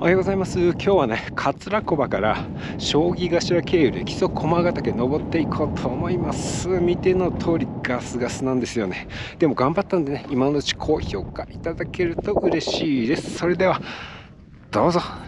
おはようございます。今日はね桂小場から将棋頭経由で木曽駒ヶ岳登っていこうと思います。見ての通りガスガスなんですよね。でも頑張ったんでね今のうち高評価いただけると嬉しいです。それではどうぞ。は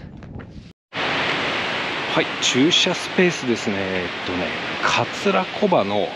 い駐車スペースですね。えっとね桂小場の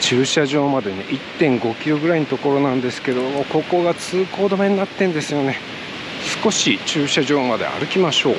駐車場までね1.5キロぐらいのところなんですけどここが通行止めになってんですよね。少し駐車場まで歩きましょう。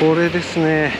これですね。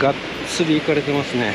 がっつり行かれてますね。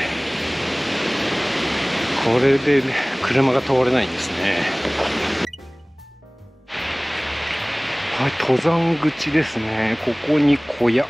これで、ね、車が通れないんですね。はい登山口ですね。ここに小屋。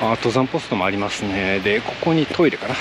あ登山ポストもありますね。でここにトイレかな。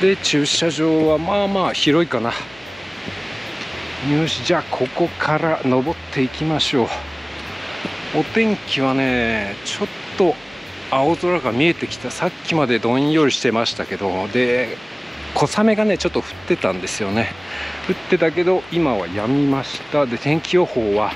で駐車場はまあまあ広いかな。よしじゃあここから登っていきましょう。お天気はねちょっと青空が見えてきた。さっきまでどんよりしてましたけど。で小雨がねちょっと降ってたんですよね。降ってたけど今は止みました。で天気予報は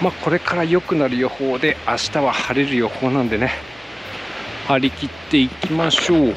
まあこれから良くなる予報で明日は晴れる予報なんでね。張り切っていきましょう。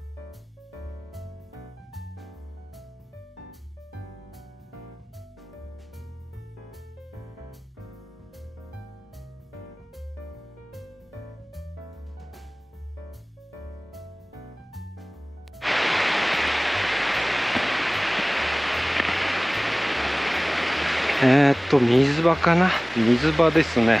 えー、っと水場かな。水場ですね。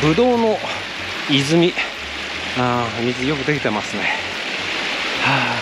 ぶどうの泉。あ水よくできてますね。は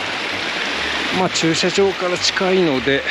あ。まあ駐車場から近いので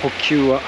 補給は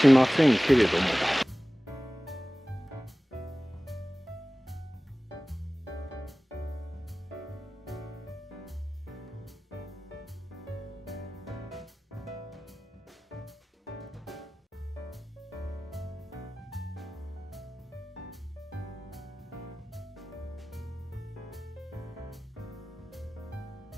しませんけれども。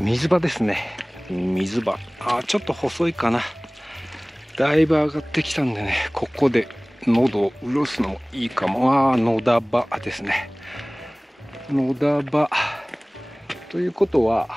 水場ですね。水場。あちょっと細いかな。だいぶ上がってきたんでねここで喉を潤すのもいいかも。あ野田場ですね。野田場。ということは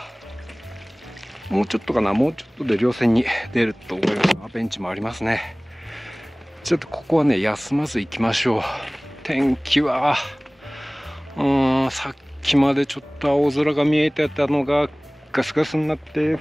もうちょっとかな。もうちょっとで稜線に出ると思います。ベンチもありますね。ちょっとここはね休まず行きましょう。天気はうーんさっきまでちょっと青空が見えてたのがガスガスになって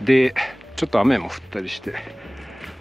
でちょっと雨も降ったりして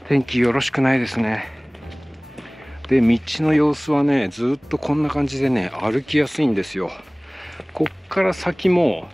天気よろしくないですね。で道の様子はねずっとこんな感じでね歩きやすいんですよ。こっから先も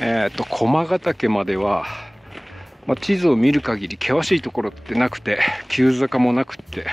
えっ、と駒ヶ岳までは、まあ、地図を見る限り険しいところってなくて急坂もなくって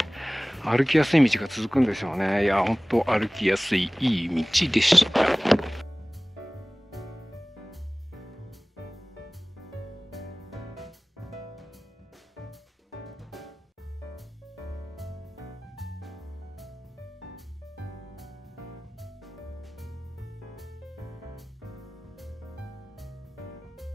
歩きやすい道が続くんですよね。いやほんと歩きやすいいい道でした。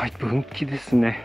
はい分岐ですね。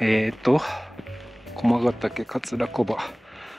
えっ、ー、と駒ヶ岳桂小場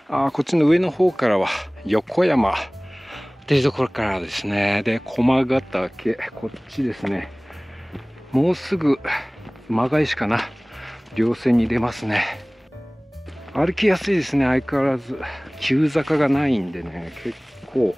あこっちの上の方からは横山。っていうところからですね。で駒ヶ岳こっちですね。もうすぐ間返しかな。稜線に出ますね。歩きやすいですね。相変わらず。急坂がないんでね。結構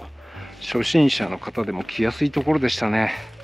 初心者の方でも来やすいところでしたね。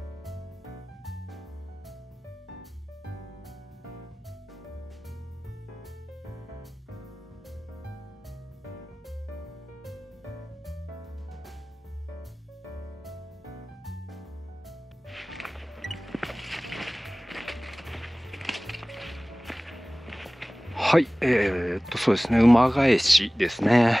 はいえー、っとそうですね。馬返しですね。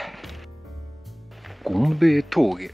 権兵衛峠。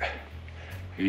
え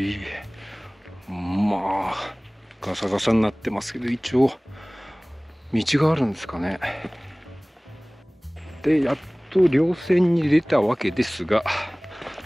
ー、まあガサガサになってますけど一応道があるんですかね。でやっと稜線に出たわけですが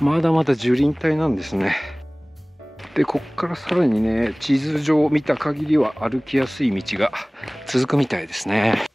まだまだ樹林帯なんですね。でこっからさらにね地図上見た限りは歩きやすい道が続くみたいですね。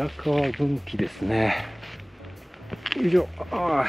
白川分岐ですね。よいしょ。あ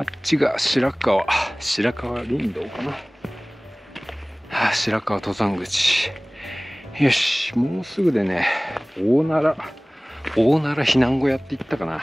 っちが白川。白川林道かな、はあ、白川登山口。よし。もうすぐでね大奈良。大奈良避難小屋って言ったかな。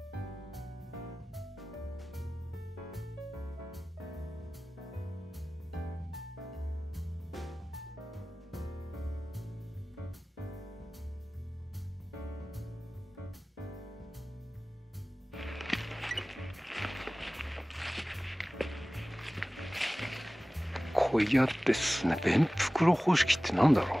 小屋ですね。便袋方式ってなんだろ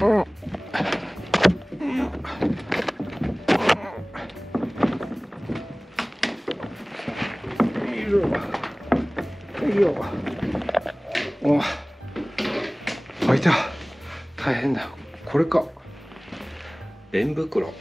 う、うん。いいよいいよお開いた。大変だ。これか。便袋。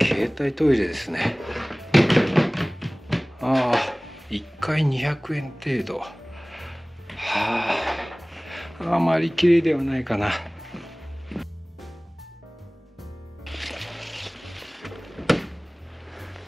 携帯トイレですね。回200円程度。はああまり綺麗ではないかな。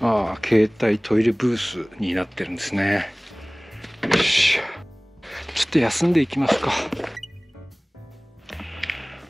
ああ携帯トイレブースになってるんですね。よし。ちょっと休んでいきますか。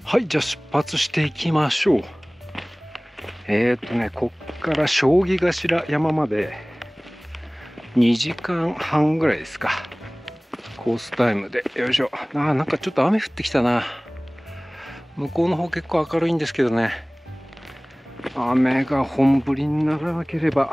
はいじゃあ出発していきましょう。えっ、とねこっから将棋頭山まで2時間半ぐらいですか。コースタイムで。よいしょ。あなんかちょっと雨降ってきたな。向こうの方結構明るいんですけどね。雨が本降りにならなければ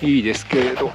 いいですけれど。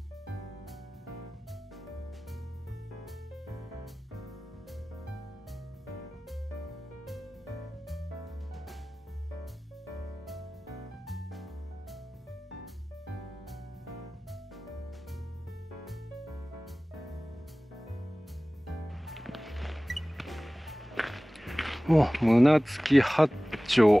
お胸付八丁。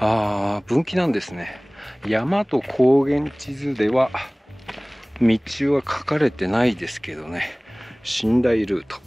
あ分岐なんですね。山と高原地図では道は書かれてないですけどね。寝台ルート。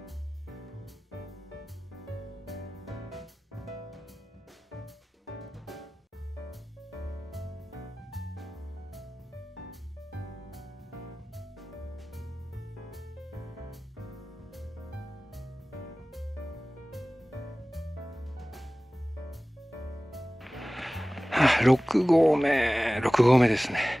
6合目6合目ですね。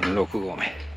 6合目。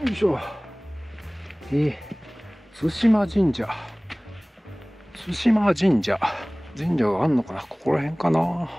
よいしょ。えー、対馬神社。対馬神社。神社があんのかな？ここら辺かな？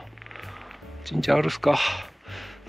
神社あるっすか？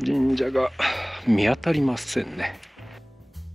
神社が見当たりませんね。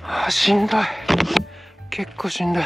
あしんどい。結構しんどい。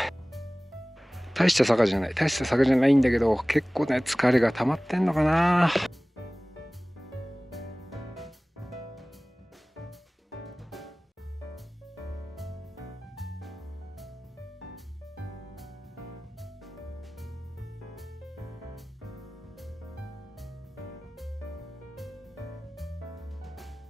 大した坂じゃない。大した坂じゃないんだけど結構ね疲れが溜まってんのかな。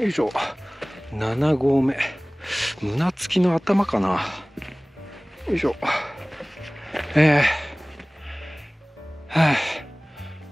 よいしょ。7合目。胸付きの頭かな。よいしょ。えー、はあ、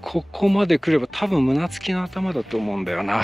ここまで来れば多分胸付きの頭だと思うんだよな。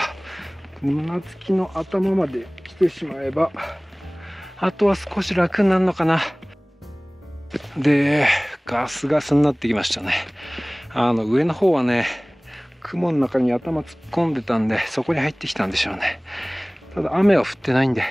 胸付きの頭まで来てしまえばあとは少し楽になるのかな。でガスガスになってきましたね。あの上の方はね雲の中に頭突っ込んでたんでそこに入ってきたんでしょうね。ただ雨は降ってないんで。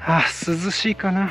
あ涼しいかな。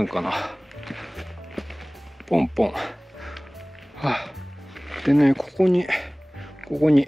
三角点かな。ポンポン、はあ、でねここにここに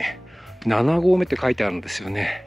7合目って書いてあるんですよね。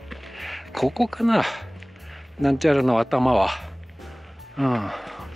ここかな。なんちゃらの頭は。うん。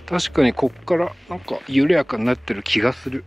確かにこっからなんか緩やかになってる気がする。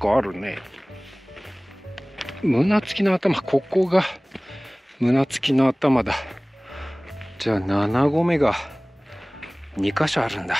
かあるね。胸付きの頭ここが胸付きの頭だ。じゃあ7合目が2箇所あるんだ。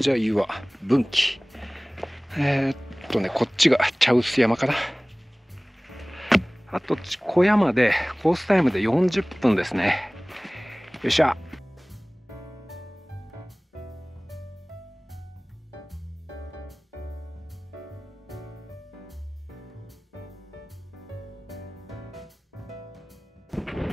行者岩分岐えー、っとねこっちが茶臼山かな。あと小山でコースタイムで40分ですね。よっしゃ。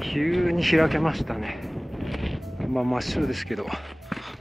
急に開けましたね。まあ真っ白ですけど。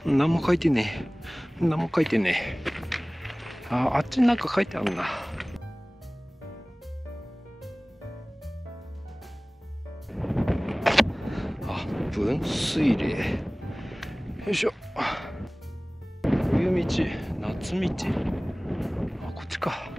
何も書いてねえ。何も書いてねえ。ああっちになんか書いてあるな。あ分水嶺。よいしょ。冬道夏道。あこっちか。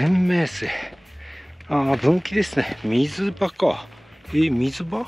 天明水ああ分岐ですね。水場か。え水場？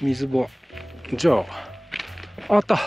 水場。じゃああった。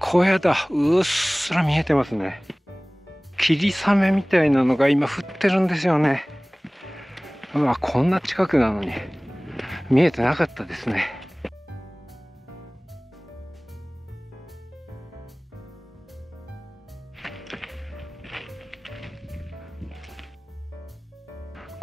小屋だ。うっすら見えてますね。霧雨みたいなのが今降ってるんですよね。うわこんな近くなのに。見えてなかったですね。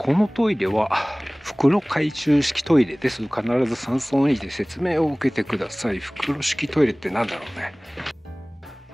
このトイレは袋回収式トイレです。必ず酸素にで説明を受けてください。袋式トイレって何だろうね。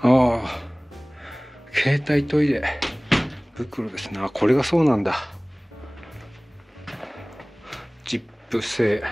ああ携帯トイレ袋ですねあこれがそうなんだ。ジップ製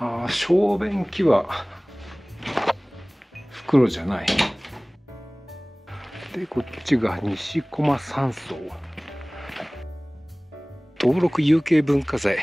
ああ小便器は袋じゃない。でこっちが西駒山荘。登録有形文化財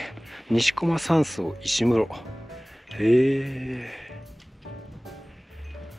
西駒山荘石室。へえ。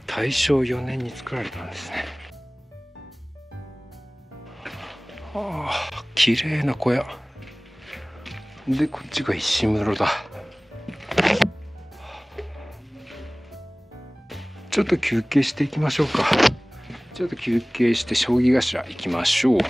大正4年に作られたんですね。ああ綺麗な小屋。でこっちが石室だ。ちょっと休憩していきましょうか。ちょっと休憩して将棋頭行きましょう。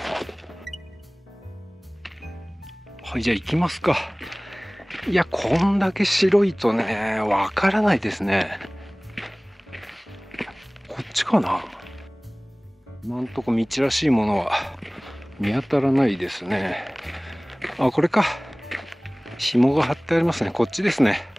じゃあ行きますか。いやこんだけ白いとねわからないですね。こっちかな。今んとこ道らしいものは見当たらないですね。あこれか。紐が張ってありますね。こっちですね。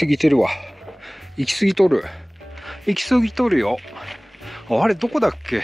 き過ぎてるわ。行き過ぎとる。行き過ぎとるよ。あれどこだっけ？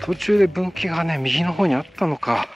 途中で分岐がね右の方にあったのか。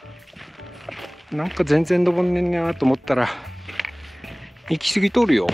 なんか全然登んねんなと思ったら行き過ぎとるよ。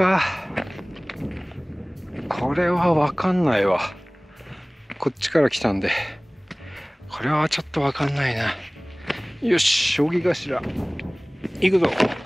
か。これは分かんないわ。こっちから来たんで。これはちょっと分かんないな。よし将棋頭。行くぞ。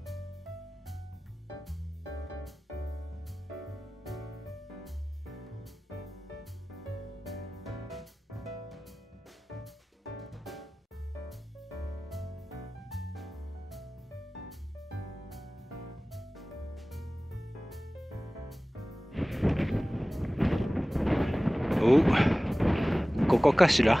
かしら？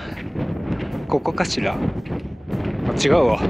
ここかしら？あ違うわ。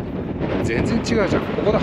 全然違うじゃん。ここだ。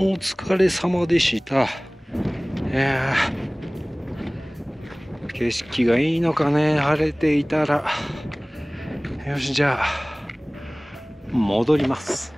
お疲れ様でした。いや景色がいいのかね晴れていたら。よしじゃあ戻ります。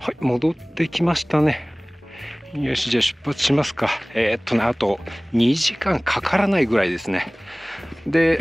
はい戻ってきましたね。よしじゃあ出発しますか。えー、っとねあと2時間かからないぐらいですね。で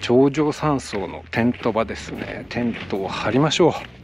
頂上山荘のテント場ですね。テントを張りましょう。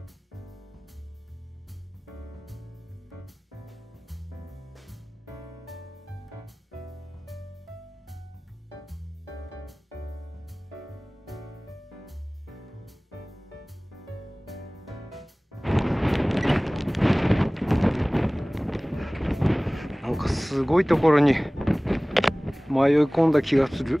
すごいところに迷い込んだ気がする。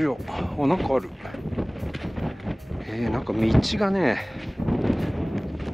よあなんかある。えー、なんか道がね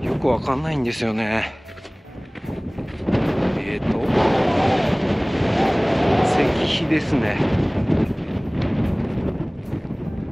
よくわかんないんですよね。えっ、ー、と石碑ですね。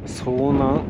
遭難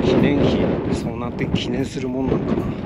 記念碑。遭難って記念するもんなのかな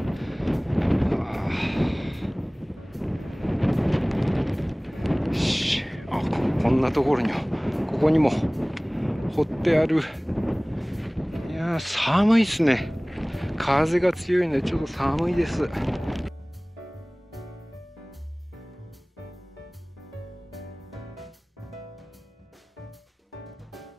あこんなところにここにも掘ってある。いや寒いっすね。風が強いのでちょっと寒いです。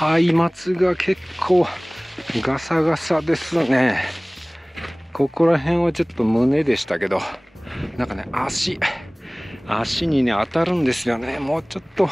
松明が結構ガサガサですね。ここら辺はちょっと胸でしたけどなんかね足足にね当たるんですよね。もうちょっと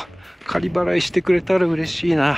仮払いしてくれたら嬉しいな。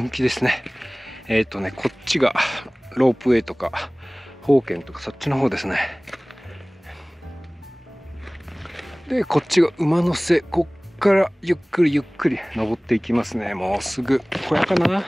分岐ですね。えっ、ー、とね、こっちがロープウェイとか、宝剣とかそっちの方ですね。で、こっちが馬の背。こっからゆっくりゆっくり登っていきますね。もうすぐ。小屋かな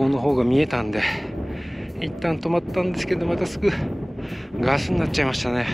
向の方が見えたんで一旦止まったんですけどまたすぐガスになっちゃいましたね。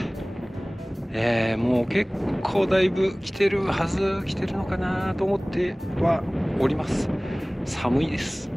えー、もう結構だいぶ来てるはず来てるのかなと思ってはおります。寒いです。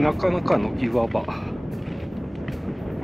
なかなかの岩場。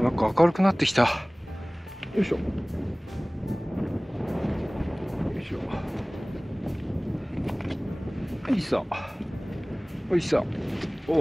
なんか明るくなってきた。よいしょ。よいしょ。いいさ。おいさ。おお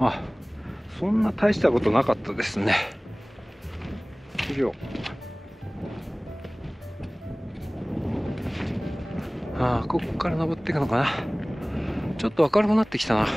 あそんな大したことなかったですね。よいしょ。ああここから登っていくのかな。ちょっと明るくなってきたな。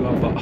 岩場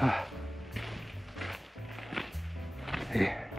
はあ、え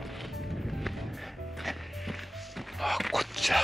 あこっちだ。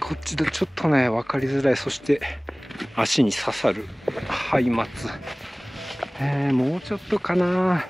こっちでちょっとね分かりづらい。そして足に刺さる松明えー、もうちょっとかな。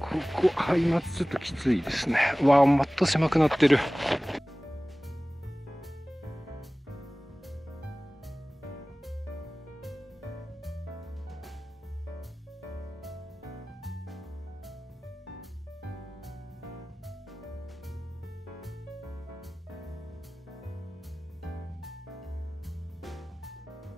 ここ松明ちょっときついですね。わあもっと狭くなってる。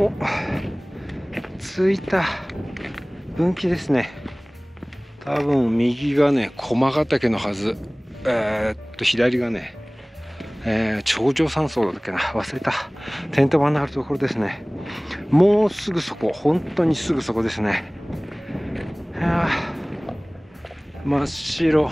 お着いた。分岐ですね。多分右がね駒ヶ岳のはず。えー、っと左がねえー、頂上山荘だっけな。忘れた。テント板のあるところですね。もうすぐそこ。本当にすぐそこですね。真っ白。明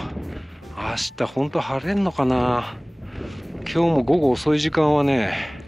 日本当晴れんのかな。今日も午後遅い時間はね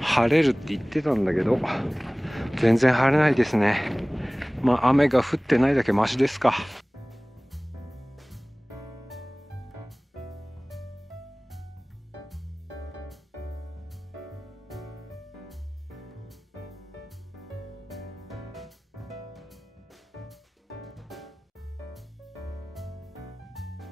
晴れるって言ってたんだけど全然晴れないですね。まあ雨が降ってないだけマシですか。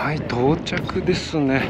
はい到着ですね。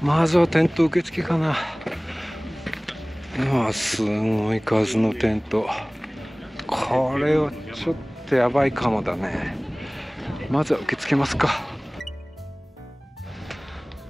まずはテント受付かな。うわすごい数のテント。これはちょっとやばいかもだね。まずは受け付けますか。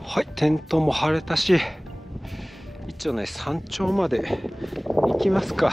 はいテントも晴れたし一応ね山頂まで行きますか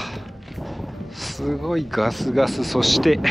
すごいガスガスそしてよ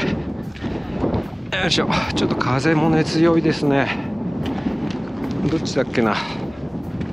いしょ。ちょっと風もね強いですね。どっちだっけな。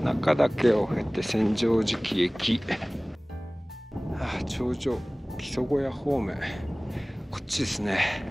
中岳を経て千畳敷駅。あ頂上木曽小屋方面。こっちですね。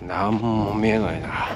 何も見えないな。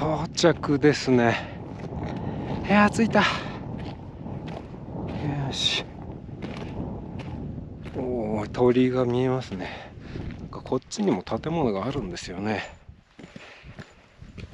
到着ですね。いや着いた。よし。おお鳥居が見えますね。なんかこっちにも建物があるんですよね。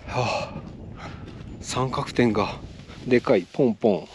はあ。三角点がでかいポンポン。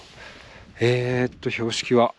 えー、っと標識は。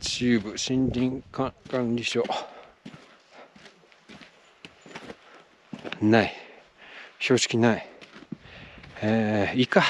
中部森林管理所。ない。標識ない。えー、いいか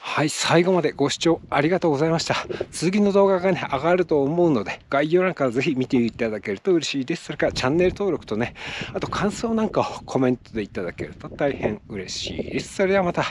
はい最後までご視聴ありがとうございました。次の動画がね上がると思うので概要欄からぜひ見ていただけると嬉しいです。それからチャンネル登録とねあと感想なんかをコメントでいただけると大変嬉しいです。それではまた。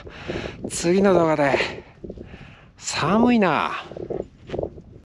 次の動画で。寒いな。